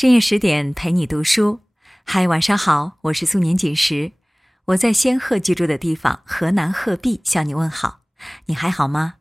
深夜十点陪你读书，嗨，晚上好，我是素年锦时，我在仙鹤居住的地方河南鹤壁向你问好，你还好吗？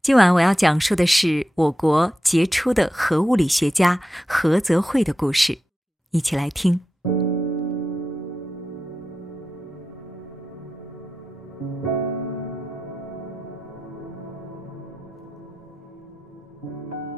今晚我要讲述的是我国杰出的核物理学家何泽慧的故事，一起来听。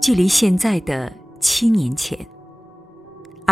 距离现在的七年前。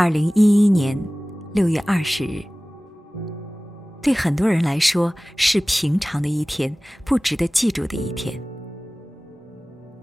二零一一年六月二十日，对很多人来说是平常的一天，不值得记住的一天。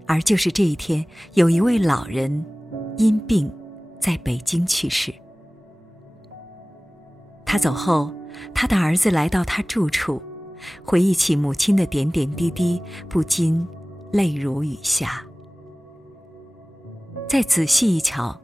而就是这一天，有一位老人因病在北京去世。他走后，他的儿子来到他住处，回忆起母亲的点点滴滴，不禁泪如雨下。再仔细一瞧。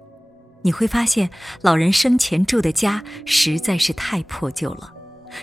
你会发现，老人生前住的家实在是太破旧了，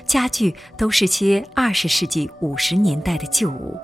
家具都是些二十世纪五十年代的旧物。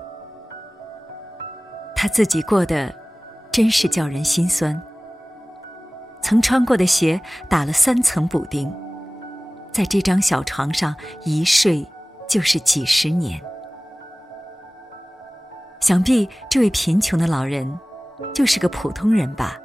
他自己过得真是叫人心酸。曾穿过的鞋打了三层补丁，在这张小床上一睡就是几十年。想必这位贫穷的老人就是个普通人吧。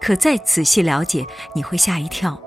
可再仔细了解，你会吓一跳，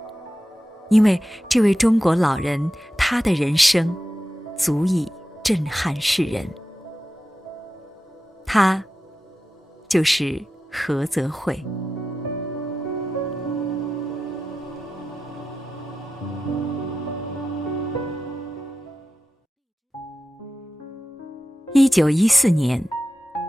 因为这位中国老人，他的人生足以震撼世人。他就是何泽慧。一九一四年，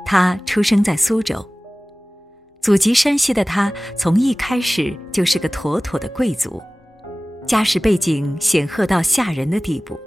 他出生在苏州。祖籍山西的他，从一开始就是个妥妥的贵族，家世背景显赫到吓人的地步。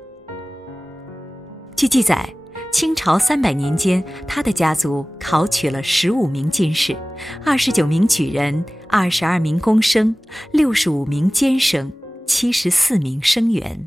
据记载，清朝三百年间，他的家族考取了十五名进士，二十九名举人，二十二名公生，六十五名监生，七十四名生员。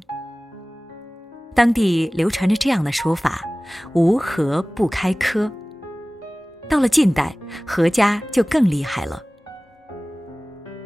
当地流传着这样的说法：“无何不开科。”到了近代，何家就更厉害了。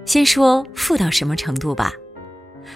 先说富到什么程度吧，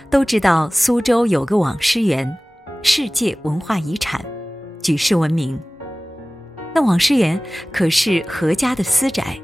都知道苏州有个网师园，世界文化遗产，举世闻名。那网师园可是何家的私宅，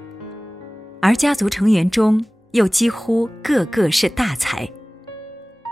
而家族成员中又几乎个个是大才。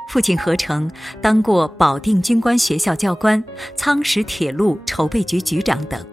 父亲何成当过保定军官学校教官、仓石铁路筹备局局长等。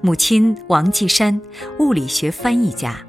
母亲王继山，物理学翻译家。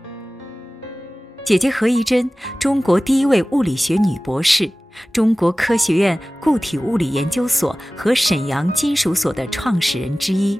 姐姐何宜珍，中国第一位物理学女博士，中国科学院固体物理研究所和沈阳金属所的创始人之一。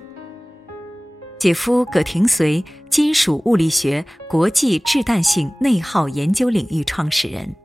姐夫葛廷绥，金属物理学国际质弹性内耗研究领域创始人。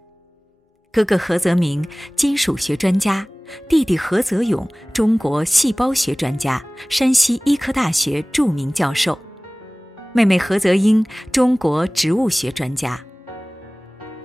哥哥何泽明，金属学专家。弟弟何泽勇，中国细胞学专家，山西医科大学著名教授；妹妹何泽英，中国植物学专家。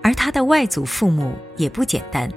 而他的外祖父母也不简单，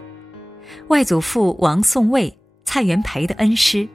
外祖父王颂卫，蔡元培的恩师；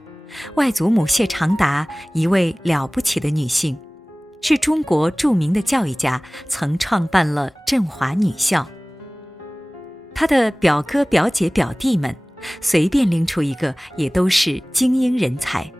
外祖母谢长达，一位了不起的女性，是中国著名的教育家，曾创办了振华女校。他的表哥、表姐、表弟们。随便拎出一个，也都是精英人才。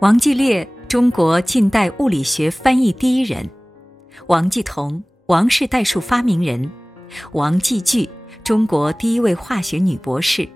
王继烈，中国近代物理学翻译第一人；王继同，王氏代数发明人；王继具，中国第一位化学女博士；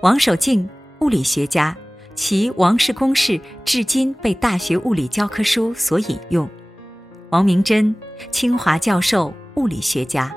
王守敬，物理学家，其王氏公式至今被大学物理教科书所引用；王明珍，清华教授，物理学家；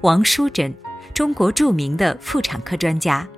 王淑珍。中国著名的妇产科专家。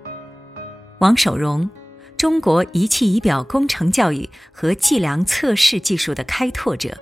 王守荣，中国仪器仪表工程教育和计量测试技术的开拓者；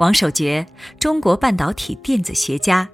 王守觉，中国半导体电子学家；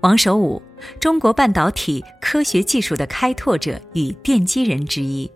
王守武，中国半导体科学技术的开拓者与奠基人之一；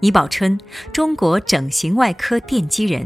倪宝春，中国整形外科奠基人；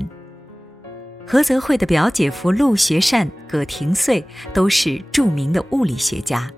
何泽慧的表姐夫陆学善、葛廷穗都是著名的物理学家。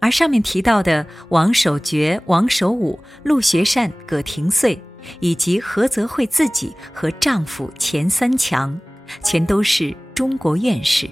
而上面提到的王守觉、王守武、陆学善、葛廷绥，以及何泽慧自己和丈夫钱三强，全都是中国院士。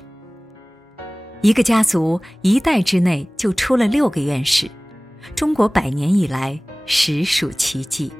一个家族一代之内就出了六个院士，中国百年以来实属奇迹。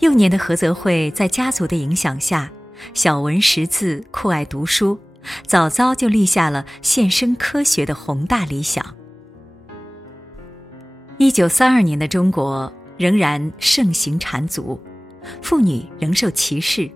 幼年的何泽慧在家族的影响下，小文识字，酷爱读书，早早就立下了献身科学的宏大理想。一九三二年的中国仍然盛行缠足，妇女仍受歧视。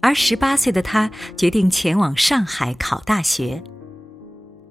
而十八岁的他决定前往上海考大学。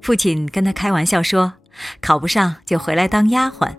父亲跟他开玩笑说：“考不上就回来当丫鬟。”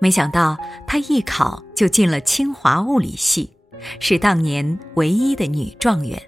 没想到他一考就进了清华物理系，是当年唯一的女状元。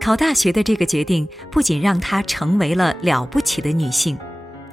考大学的这个决定不仅让她成为了了不起的女性，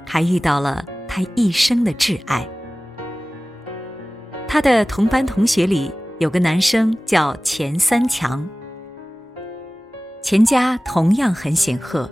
还遇到了她一生的挚爱。她的同班同学里。有个男生叫钱三强，钱家同样很显赫，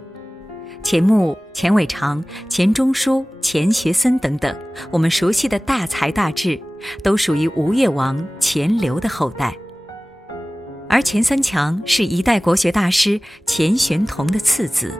钱穆、钱伟长、钱钟书、钱学森等等，我们熟悉的大才大智，都属于吴越王钱镠的后代。而钱三强是一代国学大师钱玄同的次子，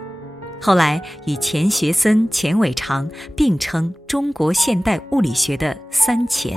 后来与钱学森、钱伟长并称中国现代物理学的三钱。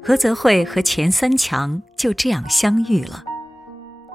何泽慧和钱三强就这样相遇了，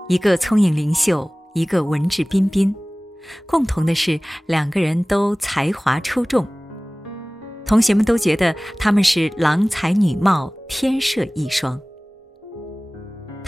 一个聪颖灵秀，一个文质彬彬，共同的是两个人都才华出众。同学们都觉得他们是郎才女貌，天设一双。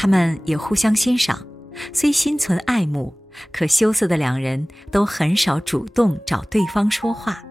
他们也互相欣赏，虽心存爱慕，可羞涩的两人都很少主动找对方说话。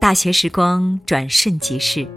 大学时光转瞬即逝。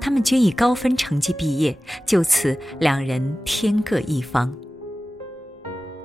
他们均以高分成绩毕业，就此两人天各一方。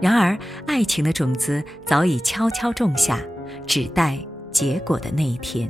然而，爱情的种子早已悄悄种下，只待结果的那一天。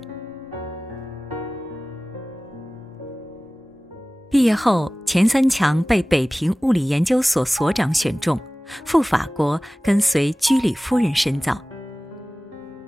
毕业后，钱三强被北平物理研究所所长选中，赴法国跟随居里夫人深造。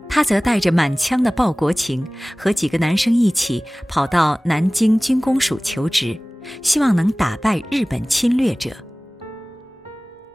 他则带着满腔的报国情，和几个男生一起跑到南京军工署求职，希望能打败日本侵略者。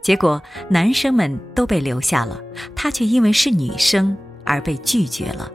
结果男生们都被留下了，他却因为是女生而被拒绝了。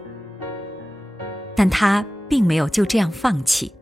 但他并没有就这样放弃，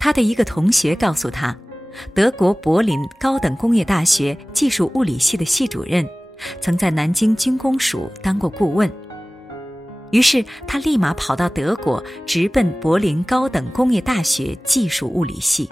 他的一个同学告诉他，德国柏林高等工业大学技术物理系的系主任，曾在南京军工署当过顾问。于是他立马跑到德国，直奔柏林高等工业大学技术物理系。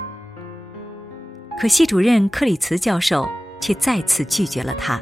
可系主任克里茨教授却再次拒绝了他。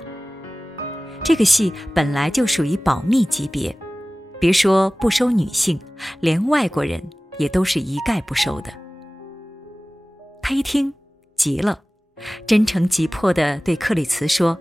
这个系本来就属于保密级别，别说不收女性，连外国人也都是一概不收的。他一听，急了，真诚急迫地对克里茨说：“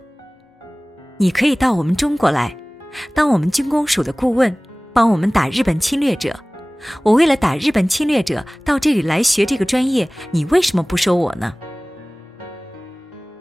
你可以到我们中国来。”当我们军工署的顾问，帮我们打日本侵略者。我为了打日本侵略者到这里来学这个专业，你为什么不收我呢？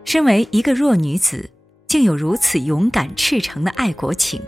身为一个弱女子，竟有如此勇敢赤诚的爱国情。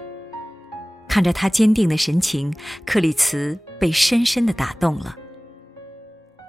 看着她坚定的神情，克里茨被深深的打动了。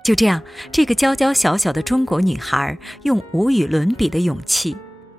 就这样，这个娇娇小小的中国女孩，用无与伦比的勇气，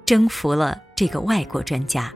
征服了这个外国专家。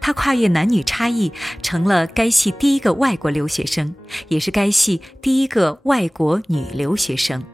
他跨越男女差异，成了该系第一个外国留学生，也是该系第一个外国女留学生。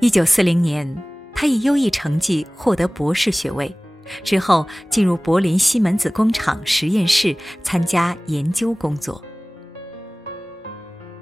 一九四零年，他以优异成绩获得博士学位，之后进入柏林西门子工厂实验室参加研究工作。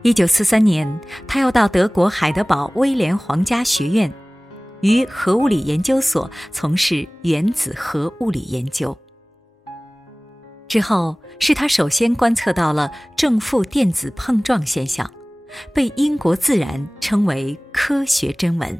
一九四三年，他又到德国海德堡威廉皇家学院。于核物理研究所从事原子核物理研究。之后是他首先观测到了正负电子碰撞现象，被英国《自然》称为科学真闻。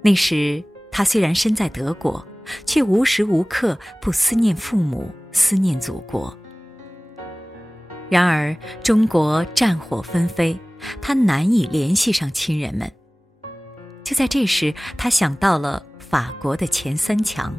那时他虽然身在德国，却无时无刻不思念父母，思念祖国。然而中国战火纷飞，他难以联系上亲人们。就在这时，他想到了法国的钱三强。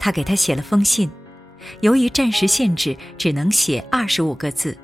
他给他写了封信，由于暂时限制，只能写二十五个字。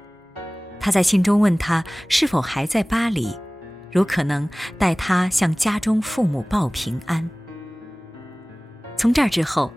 他在信中问他是否还在巴黎，如可能带他向家中父母报平安。从这儿之后，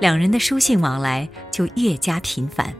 两人的书信往来就越加频繁。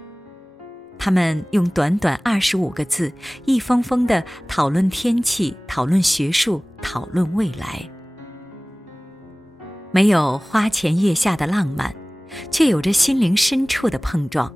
他们用短短二十五个字，一封封的讨论天气，讨论学术，讨论未来。没有花前月下的浪漫，却有着心灵深处的碰撞。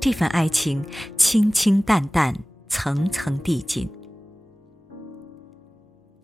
这份爱情清清淡淡，层层递进。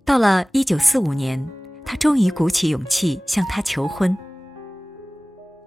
到了一九四五年，他终于鼓起勇气向她求婚。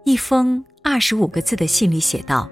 一封二十五个字的信里写道：“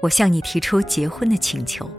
我向你提出结婚的请求，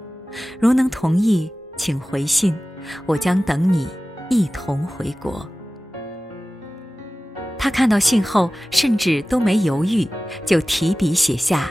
如能同意，请回信，我将等你一同回国。”他看到信后，甚至都没犹豫，就提笔写下：“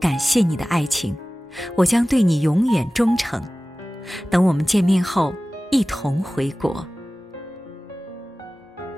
感谢你的爱情，我将对你永远忠诚。等我们见面后，一同回国。”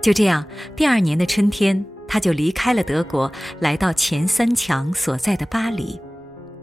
就这样，第二年的春天，他就离开了德国，来到钱三强所在的巴黎，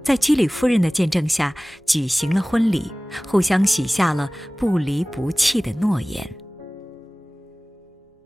在居里夫人的见证下举行了婚礼，互相许下了不离不弃的诺言。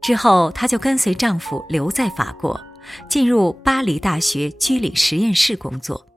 之后，她就跟随丈夫留在法国，进入巴黎大学居里实验室工作。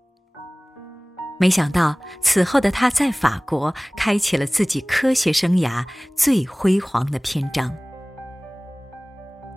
没想到，此后的她在法国开启了自己科学生涯最辉煌的篇章。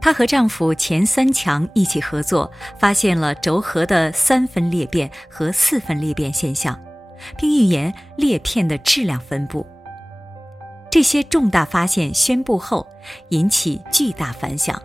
她和丈夫钱三强一起合作，发现了轴核的三分裂变和四分裂变现象，并预言裂片的质量分布。这些重大发现宣布后，引起巨大反响，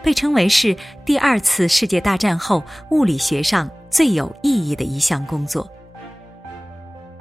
被称为是第二次世界大战后物理学上最有意义的一项工作。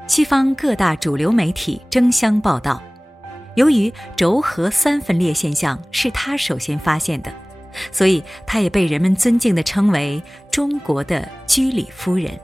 西方各大主流媒体争相报道，由于轴核三分裂现象是他首先发现的，所以他也被人们尊敬地称为“中国的居里夫人”。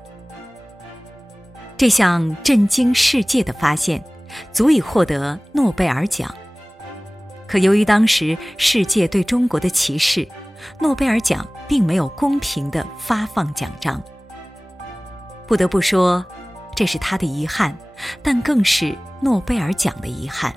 这项震惊世界的发现。足以获得诺贝尔奖。可由于当时世界对中国的歧视，诺贝尔奖并没有公平的发放奖章。不得不说，这是他的遗憾，但更是诺贝尔奖的遗憾。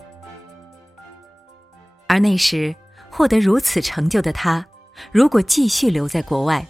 而那时获得如此成就的他，如果继续留在国外，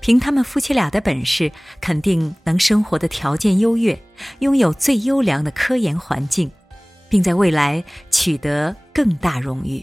凭他们夫妻俩的本事，肯定能生活的条件优越，拥有最优良的科研环境，并在未来取得更大荣誉。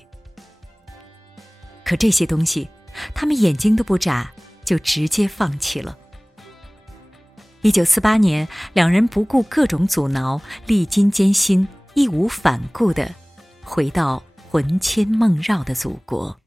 可这些东西，他们眼睛都不眨，就直接放弃了。一九四八年，两人不顾各种阻挠，历经艰辛，义无反顾的回到魂牵梦绕的祖国。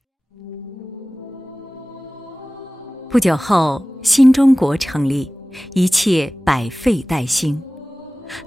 不久后，新中国成立，一切百废待兴。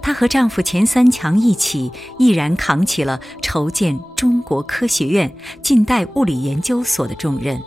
她和丈夫钱三强一起，毅然扛起了筹建中国科学院、近代物理研究所的重任。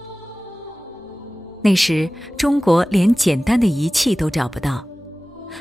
那时，中国连简单的仪器都找不到，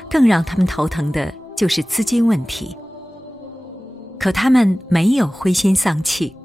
更让他们头疼的就是资金问题。可他们没有灰心丧气。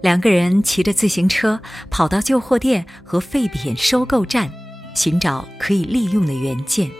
两个人骑着自行车跑到旧货店和废品收购站，寻找可以利用的原件。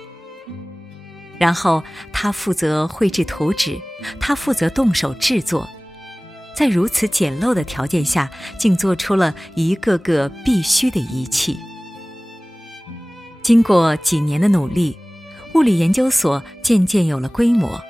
然后他负责绘制图纸，他负责动手制作。在如此简陋的条件下，竟做出了一个个必须的仪器。经过几年的努力，物理研究所渐渐有了规模。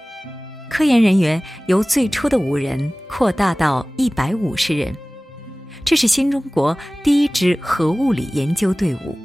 科研人员由最初的五人扩大到一百五十人，这是新中国第一支核物理研究队伍。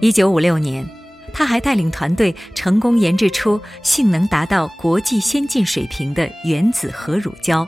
一九五六年，他还带领团队成功研制出性能达到国际先进水平的原子核乳胶。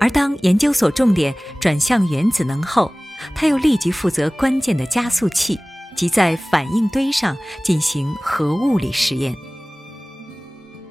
而当研究所重点转向原子能后，他又立即负责关键的加速器及在反应堆上进行核物理实验。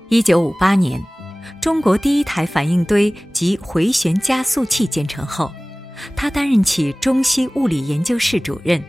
一九五八年，中国第一台反应堆及回旋加速器建成后，他担任起中西物理研究室主任，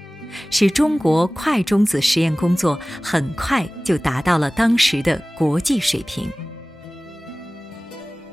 使中国快中子实验工作很快就达到了当时的国际水平。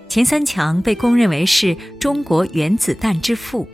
钱三强被公认为是中国原子弹之父，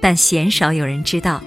但鲜少有人知道。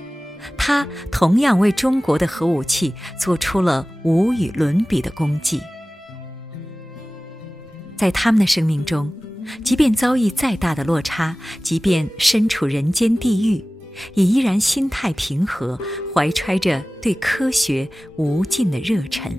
他同样为中国的核武器做出了无与伦比的功绩。在他们的生命中，即便遭遇再大的落差，即便身处人间地狱，也依然心态平和，怀揣着对科学无尽的热忱。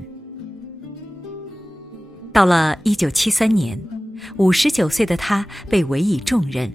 到了一九七三年，五十九岁的他被委以重任。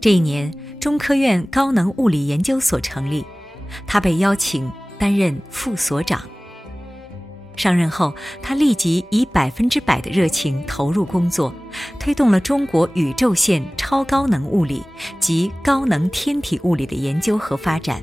这一年，中科院高能物理研究所成立，他被邀请担任副所长。上任后，他立即以百分之百的热情投入工作，推动了中国宇宙线超高能物理及高能天体物理的研究和发展，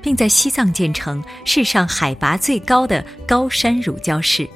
并在西藏建成世上海拔最高的高山乳胶室，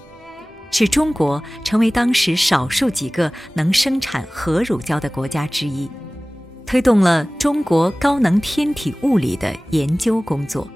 使中国成为当时少数几个能生产核乳胶的国家之一，推动了中国高能天体物理的研究工作。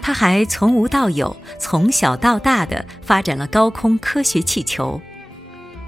他还从无到有、从小到大的发展了高空科学气球，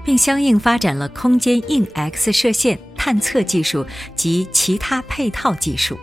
并相应发展了空间硬 X 射线探测技术及其他配套技术。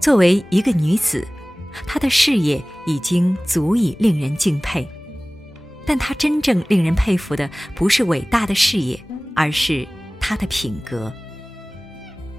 作为一个女子，她的事业已经足以令人敬佩，但她真正令人佩服的不是伟大的事业，而是她的品格。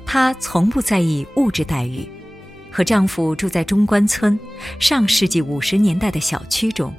她从不在意物质待遇。和丈夫住在中关村上世纪五十年代的小区中，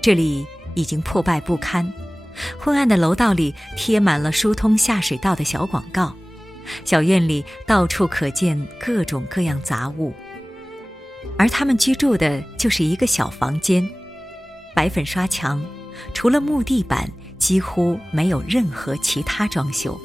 这里已经破败不堪，昏暗的楼道里贴满了疏通下水道的小广告，小院里到处可见各种各样杂物，而他们居住的就是一个小房间，白粉刷墙，除了木地板，几乎没有任何其他装修。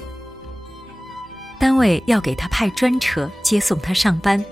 单位要给他派专车接送他上班。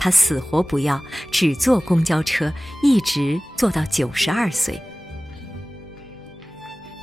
他死活不要，只坐公交车，一直坐到九十二岁。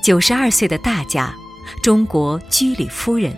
九十二岁的大家，中国居里夫人。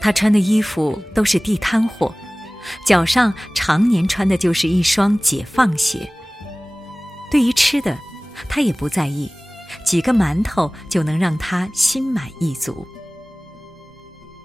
她穿的衣服都是地摊货，脚上常年穿的就是一双解放鞋。对于吃的，她也不在意，几个馒头就能让她心满意足。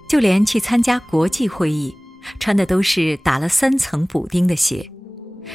就连去参加国际会议。穿的都是打了三层补丁的鞋，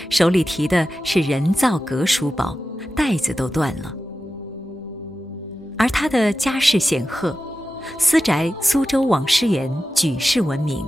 手里提的是人造革书包，带子都断了。而他的家世显赫，私宅苏州网师园举世闻名。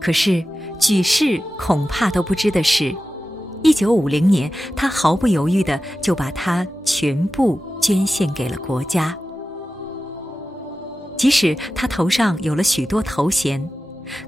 可是举世恐怕都不知的是，一九五零年，他毫不犹豫的就把它全部捐献给了国家。即使他头上有了许多头衔。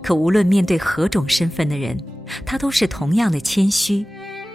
可无论面对何种身份的人，他都是同样的谦虚、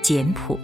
简朴。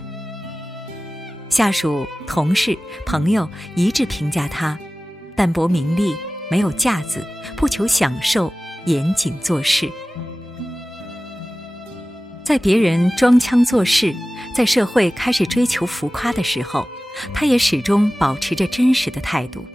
下属、同事、朋友一致评价他：淡泊名利，没有架子，不求享受，严谨做事。在别人装腔作势，在社会开始追求浮夸的时候，他也始终保持着真实的态度。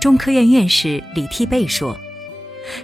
中科院院士李替备说。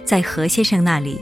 在何先生那里，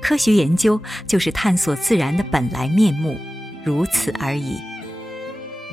科学研究就是探索自然的本来面目，如此而已。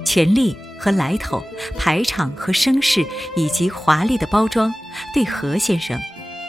权力和来头、排场和声势，以及华丽的包装，对何先生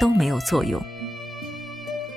都没有作用。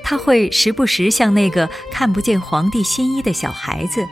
他会时不时像那个看不见皇帝新衣的小孩子，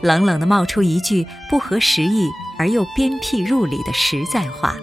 冷冷地冒出一句不合时宜而又鞭辟入里的实在话。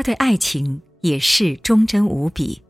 他对爱情也是忠贞无比，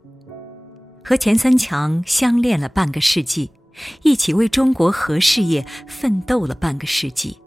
和钱三强相恋了半个世纪，一起为中国核事业奋斗了半个世纪。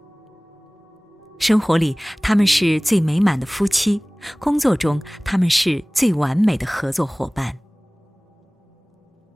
生活里他们是最美满的夫妻，工作中他们是最完美的合作伙伴。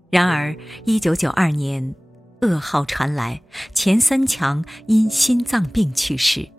然而，一九九二年，噩耗传来，钱三强因心脏病去世，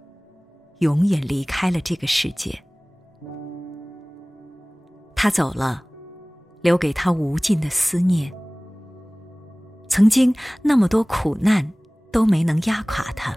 永远离开了这个世界。他走了，留给他无尽的思念。曾经那么多苦难都没能压垮他，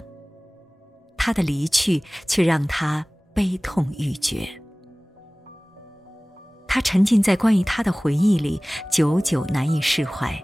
他的离去却让他悲痛欲绝。他沉浸在关于他的回忆里，久久难以释怀。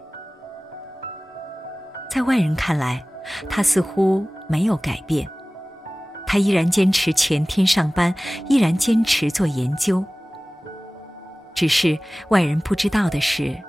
在外人看来，他似乎没有改变，他依然坚持全天上班，依然坚持做研究。只是外人不知道的是，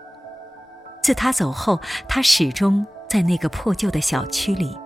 自他走后，他始终在那个破旧的小区里。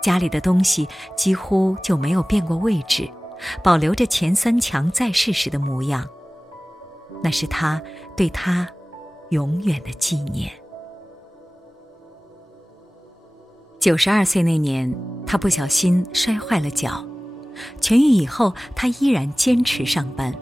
家里的东西几乎就没有变过位置，保留着钱三强在世时的模样。那是他对他永远的纪念。九十二岁那年，他不小心摔坏了脚，痊愈以后，他依然坚持上班。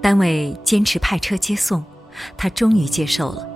单位坚持派车接送，他终于接受了，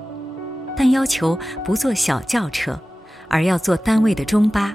但要求不坐小轿车，而要坐单位的中巴。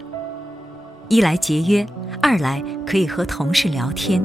一来节约，二来可以和同事聊天。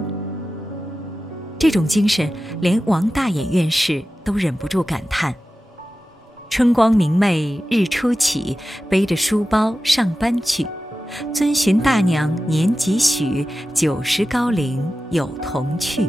这种精神，连王大眼院士都忍不住感叹。春光明媚日初起，背着书包上班去。遵循大娘年几许？九十高龄有童趣。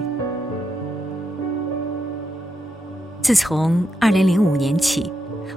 自从二零零五年起，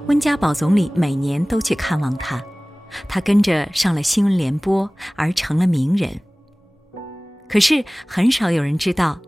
温家宝总理每年都去看望他，他跟着上了新闻联播，而成了名人。可是很少有人知道，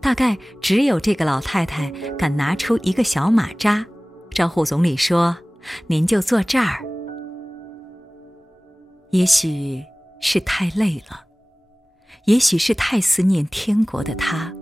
大概只有这个老太太敢拿出一个小马扎。招呼总理说：“您就坐这儿。”也许是太累了，也许是太思念天国的他。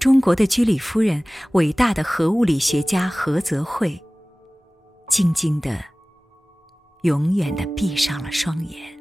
中国的居里夫人，伟大的核物理学家何泽慧，静静的、永远的闭上了双眼。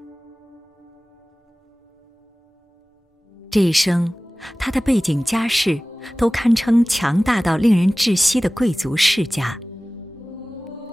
这一生，他的背景家世。都堪称强大到令人窒息的贵族世家。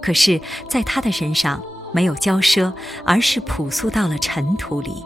可是，在他的身上没有骄奢，而是朴素到了尘土里。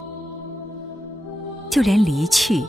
就连离去，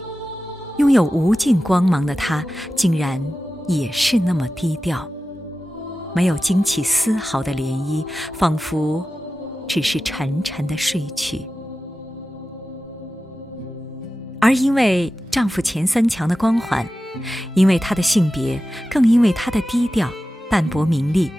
拥有无尽光芒的他，竟然也是那么低调，没有惊起丝毫的涟漪，仿佛只是沉沉的睡去。而因为丈夫钱三强的光环。因为他的性别，更因为他的低调、淡泊名利，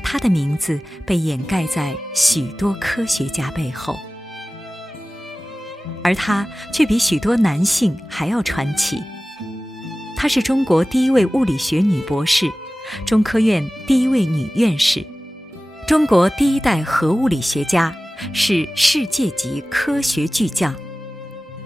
他的名字被掩盖在许多科学家背后，而他却比许多男性还要传奇。她是中国第一位物理学女博士，中科院第一位女院士，中国第一代核物理学家，是世界级科学巨匠，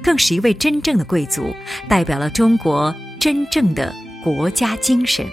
更是一位真正的贵族，代表了中国。真正的国家精神，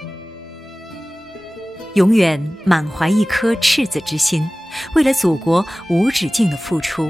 永远满怀一颗赤子之心，为了祖国无止境的付出，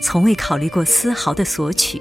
从未考虑过丝毫的索取，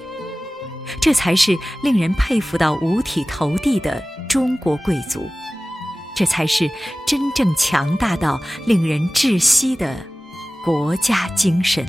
这才是令人佩服到五体投地的中国贵族，这才是真正强大到令人窒息的国家精神。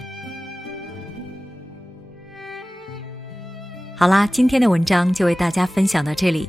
好啦，今天的文章就为大家分享到这里。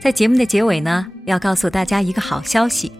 在节目的结尾呢，要告诉大家一个好消息：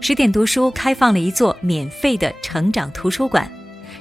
十点读书开放了一座免费的成长图书馆，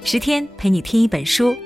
十天陪你听一本书，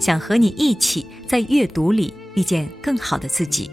想和你一起在阅读里遇见更好的自己。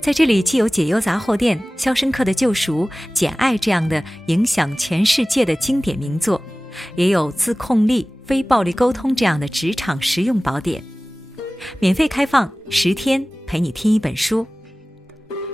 在这里，既有解忧杂货店、《肖申克的救赎》、《简爱》这样的影响全世界的经典名作，也有自控力、非暴力沟通这样的职场实用宝典。免费开放十天，陪你听一本书。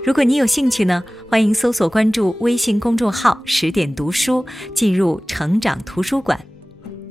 如果你有兴趣呢，欢迎搜索关注微信公众号“十点读书”，进入成长图书馆，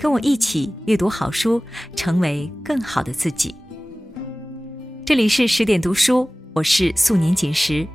跟我一起阅读好书，成为更好的自己。这里是十点读书，我是素年锦时。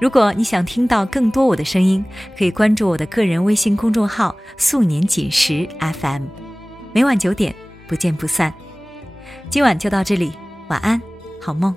如果你想听到更多我的声音，可以关注我的个人微信公众号“素年锦时 FM”，每晚九点不见不散。今晚就到这里，晚安，好梦。